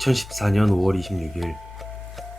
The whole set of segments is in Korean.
2014년 5월 26일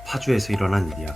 파주에서 일어난 일이야.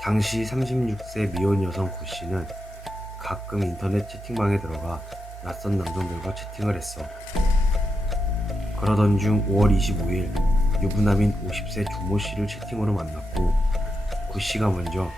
당시 36세 미혼 여성 구 씨는 가끔 인터넷 채팅방에 들어가 낯선 남성들과 채팅을 했어. 그러던 중 5월 25일 유부남인 50세 조모 씨를 채팅으로 만났고 구 씨가 먼저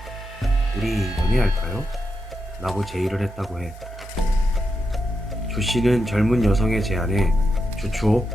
우리 연애할까요? 라고 제의를 했다고 해. 조 씨는 젊은 여성의 제안에 좋죠.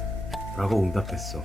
라고 응답했어.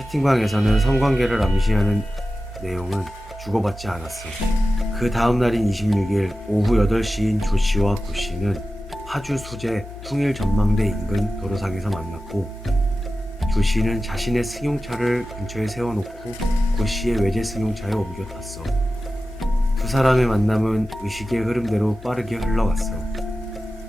채팅방에서는 성관계를 암시하는 내용은 주고받지 않았어. 그 다음 날인 26일 오후 8시인 조 씨와 구 씨는 파주 소재 통일 전망대 인근 도로상에서 만났고 조 씨는 자신의 승용차를 근처에 세워놓고 구 씨의 외제 승용차에 옮겨 탔어. 두 사람의 만남은 의식의 흐름대로 빠르게 흘러갔어.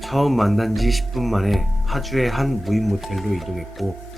처음 만난 지 10분 만에 파주의 한 무인 모텔로 이동했고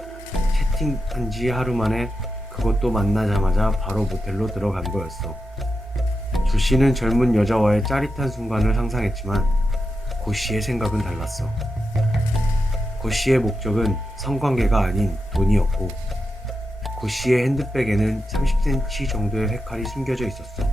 채팅한 지 하루 만에 그것도 만나자마자 바로 모텔로 들어간 거였어. 조 씨는 젊은 여자와의 짜릿한 순간을 상상했지만 고 씨의 생각은 달랐어. 고 씨의 목적은 성관계가 아닌 돈이었고 고 씨의 핸드백에는 30cm 정도의 회칼이 숨겨져 있었어.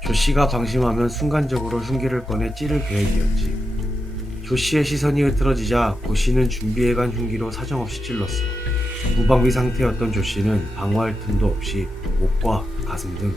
조 씨가 방심하면 순간적으로 흉기를 꺼내 찌를 계획이었지. 조 씨의 시선이 흐트러지자 고 씨는 준비해간 흉기로 사정없이 찔렀어. 무방비 상태였던 조 씨는 방어할 틈도 없이 목과 가슴 등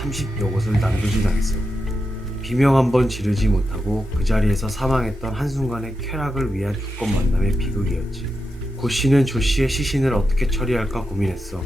30여 곳을 난도질당했어. 비명 한 번 지르지 못하고 그 자리에서 사망했던 한순간의 쾌락을 위한 조건 만남의 비극이었지. 고 씨는 조 씨의 시신을 어떻게 처리할까 고민했어.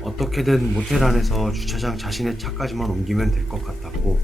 어떻게든 모텔 안에서 주차장 자신의 차까지만 옮기면 될 것 같았고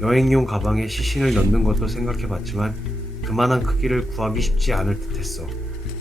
여행용 가방에 시신을 넣는 것도 생각해 봤지만 그만한 크기를 구하기 쉽지 않을 듯 했어.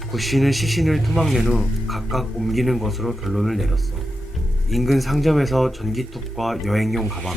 고 씨는 시신을 토막낸 후 각각 옮기는 것으로 결론을 내렸어. 인근 상점에서 전기톱과 여행용 가방,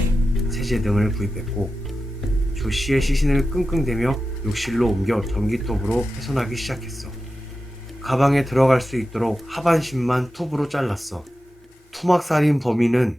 세제 등을 구입했고 조 씨의 시신을 끙끙대며 욕실로 옮겨 전기톱으로 훼손하기 시작했어. 가방에 들어갈 수 있도록 하반신만 톱으로 잘랐어. 토막살인 범인은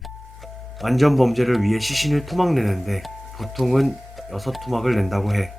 완전 범죄를 위해 시신을 토막내는데 보통은 6토막을 낸다고 해.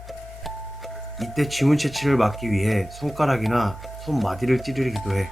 이때 지문 채취를 막기 위해 손가락이나 손마디를 찌르기도 해.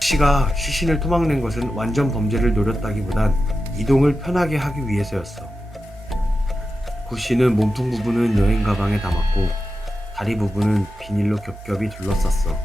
씨가 시신을 토막낸 것은 완전 범죄를 노렸다기보단 이동을 편하게 하기 위해서였어. 구 씨는 몸통 부분은 여행 가방에 담았고 다리 부분은 비닐로 겹겹이 둘러쌌어.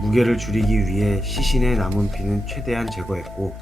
무게를 줄이기 위해 시신에 남은 피는 최대한 제거했고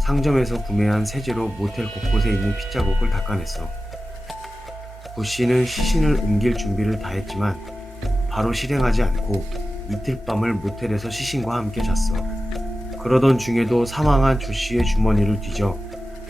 상점에서 구매한 세제로 모텔 곳곳에 있는 핏자국을 닦아냈어. 구 씨는 시신을 옮길 준비를 다 했지만 바로 실행하지 않고 이틀 밤을 모텔에서 시신과 함께 잤어. 그러던 중에도 사망한 조 씨의 주머니를 뒤져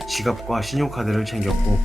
지갑과 신용카드를 챙겼고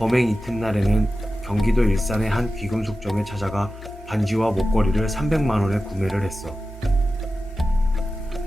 범행 이튿날에는 경기도 일산의 한 귀금속점에 찾아가 반지와 목걸이를 300만 원에 구매를 했어.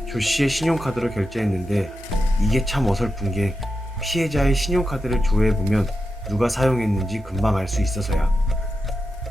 조 씨의 신용카드로 결제했는데 이게 참 어설픈 게 피해자의 신용카드를 조회해보면 누가 사용했는지 금방 알 수 있어서야.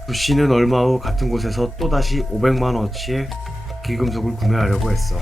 조 씨는 얼마 후 같은 곳에서 또다시 500만 원어치의 귀금속을 구매하려고 했어.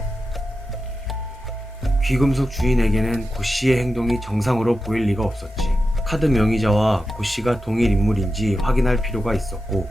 귀금속 주인에게는 고 씨의 행동이 정상으로 보일 리가 없었지. 카드 명의자와 고 씨가 동일 인물인지 확인할 필요가 있었고,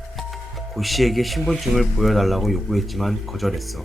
고 씨에게 신분증을 보여달라고 요구했지만 거절했어.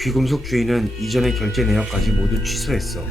귀금속 주인은 이전의 결제 내역까지 모두 취소했어.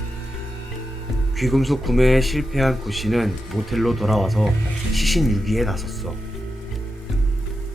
귀금속 구매에 실패한 고 씨는 모텔로 돌아와서 시신 유기에 나섰어.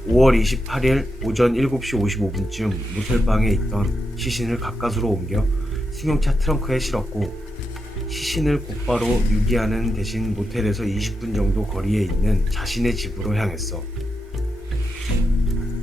5월 28일 오전 7시 55분쯤 모텔방에 있던 시신을 가까스로 옮겨 승용차 트렁크에 실었고 시신을 곧바로 유기하는 대신 모텔에서 20분 정도 거리에 있는 자신의 집으로 향했어.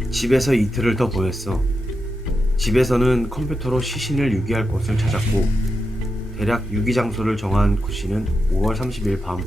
집에서 이틀을 더 보냈어. 집에서는 컴퓨터로 시신을 유기할 곳을 찾았고 대략 유기 장소를 정한 구 씨는 5월 30일 밤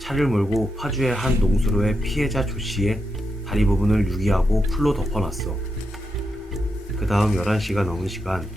차를 몰고 파주의 한 농수로의 피해자 조 씨의 다리 부분을 유기하고 풀로 덮어놨어. 그 다음 11시가 넘은 시간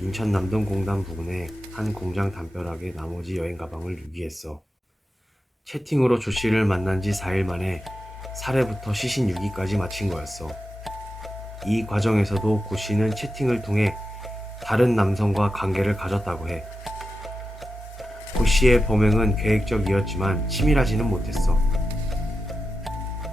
인천 남동공단 부근의 한 공장 담벼락에 나머지 여행 가방을 유기했어. 채팅으로 조 씨를 만난 지 4일 만에 살해부터 시신 유기까지 마친 거였어. 이 과정에서도 고 씨는 채팅을 통해 다른 남성과 관계를 가졌다고 해. 고 씨의 범행은 계획적이었지만 치밀하지는 못했어.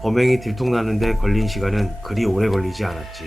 범행이 들통나는데 걸린 시간은 그리 오래 걸리지 않았지.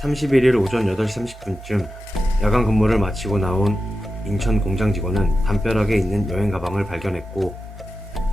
31일 오전 8시 30분쯤 야간 근무를 마치고 나온 인천 공장 직원은 담벼락에 있는 여행 가방을 발견했고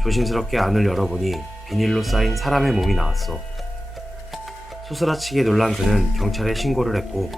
조심스럽게 안을 열어보니 비닐로 쌓인 사람의 몸이 나왔어. 소스라치게 놀란 그는 경찰에 신고를 했고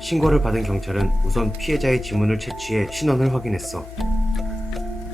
신고를 받은 경찰은 우선 피해자의 지문을 채취해 신원을 확인했어.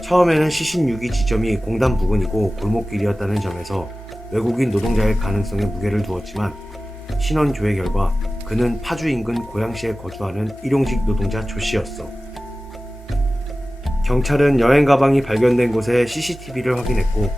처음에는 시신 유기 지점이 공단 부근이고 골목길이었다는 점에서 외국인 노동자일 가능성에 무게를 두었지만 신원 조회 결과 그는 파주 인근 고양시에 거주하는 일용직 노동자 조 씨였어. 경찰은 여행 가방이 발견된 곳에 CCTV를 확인했고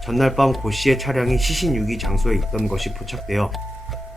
전날 밤 고 씨의 차량이 시신 유기 장소에 있던 것이 포착되어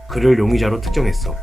그를 용의자로 특정했어.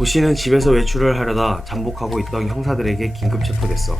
고 씨는 집에서 외출을 하려다 잠복하고 있던 형사들에게 긴급 체포됐어.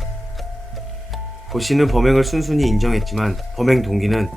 고 씨는 범행을 순순히 인정했지만 범행 동기는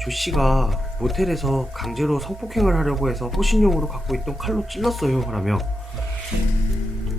조 씨가 모텔에서 강제로 성폭행을 하려고 해서 호신용으로 갖고 있던 칼로 찔렀어요 라며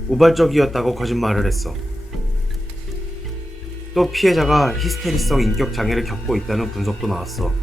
우발적이었다고 거짓말을 했어. 또 피해자가 히스테리성 인격 장애를 겪고 있다는 분석도 나왔어.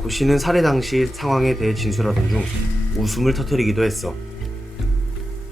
고 씨는 살해 당시 상황에 대해 진술하던 중 웃음을 터뜨리기도 했어.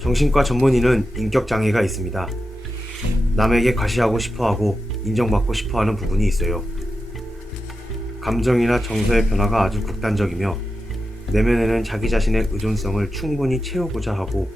정신과 전문의는 인격 장애가 있습니다. 남에게 과시하고 싶어 하고 인정받고 싶어 하는 부분이 있어요. 감정이나 정서의 변화가 아주 극단적이며 내면에는 자기 자신의 의존성을 충분히 채우고자 하고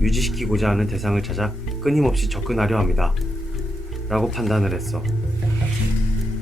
유지시키고자 하는 대상을 찾아 끊임없이 접근하려 합니다. 라고 판단을 했어.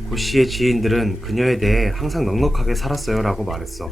고 씨의 지인들은 그녀에 대해 항상 넉넉하게 살았어요 라고 말했어.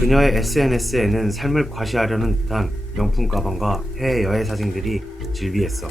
그녀의 SNS에는 삶을 과시하려는 듯한 명품 가방과 해외 여행 사진들이 질비했어.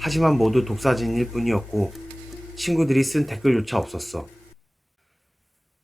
하지만 모두 독사진일 뿐이었고 친구들이 쓴 댓글조차 없었어.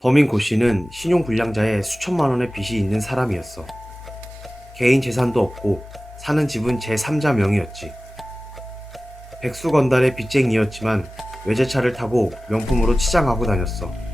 범인 고 씨는 신용불량자의 수천만 원의 빚이 있는 사람이었어. 개인 재산도 없고 사는 집은 제3자 명의였지. 백수 건달의 빚쟁이였지만 외제차를 타고 명품으로 치장하고 다녔어.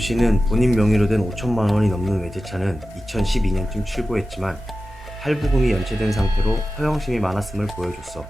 고 씨는 본인 명의로 된 5천만 원이 넘는 외제차는 2012년쯤 출고했지만 할부금이 연체된 상태로 허영심이 많았음을 보여줬어.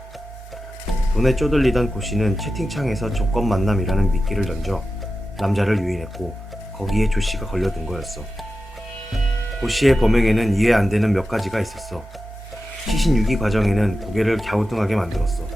돈에 쪼들리던 고 씨는 채팅창에서 조건 만남이라는 미끼를 던져 남자를 유인했고 거기에 조 씨가 걸려든 거였어. 고 씨의 범행에는 이해 안 되는 몇 가지가 있었어. 시신 유기 과정에는 고개를 갸우뚱하게 만들었어.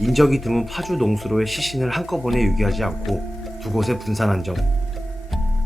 인적이 드문 파주 농수로의 시신을 한꺼번에 유기하지 않고 두 곳에 분산한 점.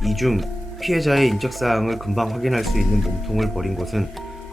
이중 피해자의 인적사항을 금방 확인할 수 있는 몸통을 버린 곳은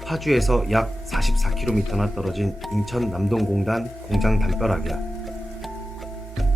파주에서 약 44km나 떨어진 인천 남동공단 공장 담벼락이야.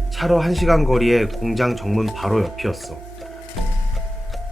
차로 1시간 거리의 공장 정문 바로 옆이었어.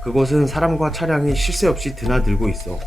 그곳은 사람과 차량이 쉴 새 없이 드나들고 있어.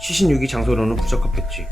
시신 유기 장소로는 부적합했지.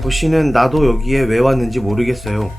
고 씨는 나도 여기에 왜 왔는지 모르겠어요.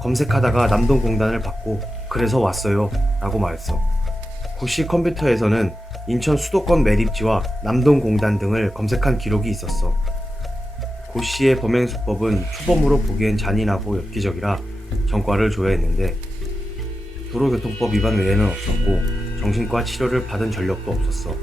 검색하다가 남동공단을 봤고 그래서 왔어요. 라고 말했어. 고씨 컴퓨터에서는 인천 수도권 매립지와 남동공단 등을 검색한 기록이 있었어. 고 씨의 범행 수법은 초범으로 보기엔 잔인하고 엽기적이라 전과를 조회했는데 도로교통법 위반 외에는 없었고 정신과 치료를 받은 전력도 없었어.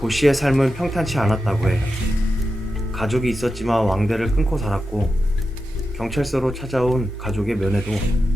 고 씨의 삶은 평탄치 않았다고 해. 가족이 있었지만 왕대를 끊고 살았고 경찰서로 찾아온 가족의 면회도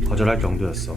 거절할 정도였어.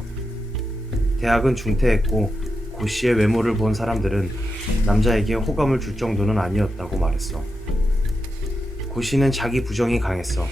대학은 중퇴했고 고 씨의 외모를 본 사람들은 남자에게 호감을 줄 정도는 아니었다고 말했어. 고 씨는 자기 부정이 강했어.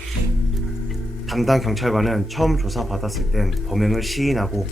담당 경찰관은 처음 조사 받았을 땐 범행을 시인하고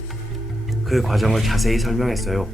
그 과정을 자세히 설명했어요.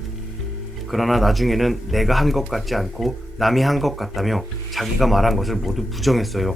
그러나 나중에는 내가 한 것 같지 않고 남이 한 것 같다며 자기가 말한 것을 모두 부정했어요.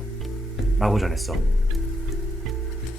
라고 전했어.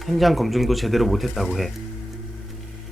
현장 검증도 제대로 못했다고 해.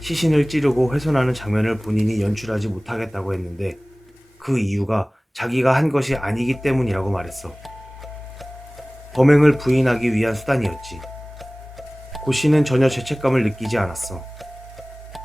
시신을 찌르고 훼손하는 장면을 본인이 연출하지 못하겠다고 했는데 그 이유가 자기가 한 것이 아니기 때문이라고 말했어. 범행을 부인하기 위한 수단이었지. 고 씨는 전혀 죄책감을 느끼지 않았어.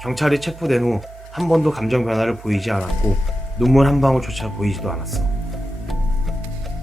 경찰이 체포된 후 한 번도 감정 변화를 보이지 않았고 눈물 한 방울조차 보이지도 않았어.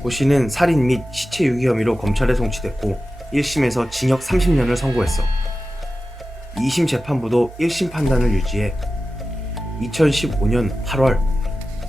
고 씨는 살인 및 시체 유기 혐의로 검찰에 송치됐고 1심에서 징역 30년을 선고했어. 2심 재판부도 1심 판단을 유지해 2015년 8월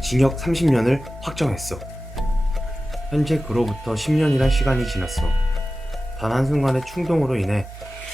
징역 30년을 확정했어. 현재 그로부터 10년이란 시간이 지났어. 단 한순간의 충동으로 인해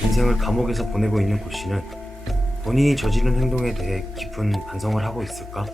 인생을 감옥에서 보내고 있는 고 씨는 본인이 저지른 행동에 대해 깊은 반성을 하고 있을까?